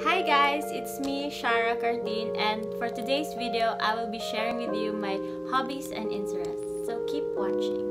Hi guys, it's me, Ciara Cartin, and for today's video, I will be sharing with you my hobbies and interests. So keep watching.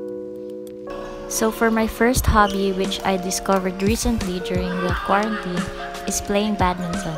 So for my first hobby, which I discovered recently during the quarantine, is playing badminton.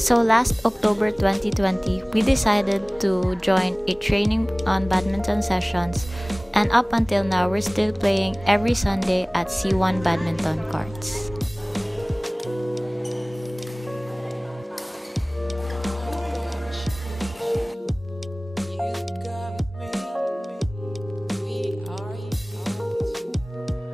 So last October 2020, we decided to join a training on badminton sessions and up until now we're still playing every Sunday at C1 badminton courts.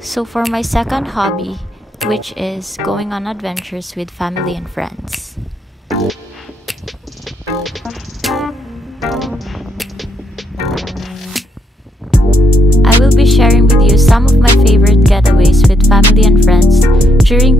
So for my second hobby, which is going on adventures with family and friends. I will be sharing with you some of my favorite getaways with family and friends during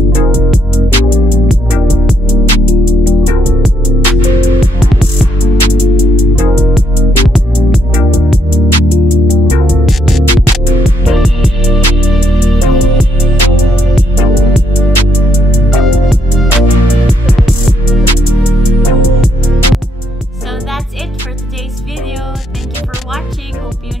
watching. Hope you